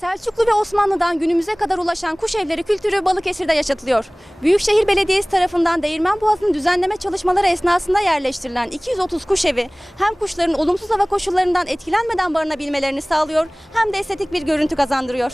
Selçuklu ve Osmanlı'dan günümüze kadar ulaşan kuş evleri kültürü Balıkesir'de yaşatılıyor. Büyükşehir Belediyesi tarafından Değirmen Boğazı'nın düzenleme çalışmaları esnasında yerleştirilen 230 kuş evi hem kuşların olumsuz hava koşullarından etkilenmeden barınabilmelerini sağlıyor hem de estetik bir görüntü kazandırıyor.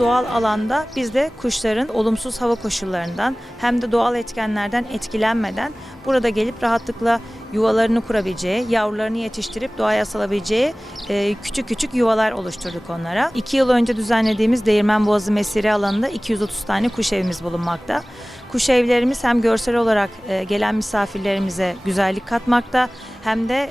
Doğal alanda biz de kuşların olumsuz hava koşullarından hem de doğal etkenlerden etkilenmeden burada gelip rahatlıkla yuvalarını kurabileceği, yavrularını yetiştirip doğaya salabileceği e, küçük küçük yuvalar oluşturduk onlara. İki yıl önce düzenlediğimiz Değirmen Boğazı Mesire alanında 230 tane kuş evimiz bulunmakta. Kuş evlerimiz hem görsel olarak e, gelen misafirlerimize güzellik katmakta hem de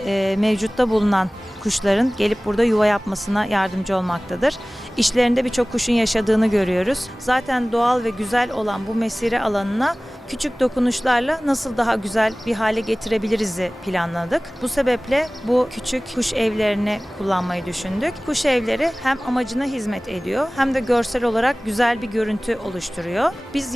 e, mevcutta bulunan kuşların gelip burada yuva yapmasına yardımcı olmaktadır. İşlerinde birçok kuşun yaşadığını görüyoruz. Zaten doğal ve güzel olan bu mesire alanına küçük dokunuşlarla nasıl daha güzel bir hale getirebiliriz'i planladık. Bu sebeple bu küçük kuş evlerini kullanmayı düşündük. Kuş evleri hem amacına hizmet ediyor hem de görsel olarak güzel bir görüntü oluşturuyor. Biz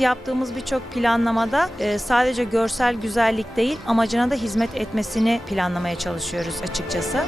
yaptığımız birçok planlamada e, sadece görsel güzellik değil amacına da hizmet etmesini planlamaya çalışıyoruz açıkçası.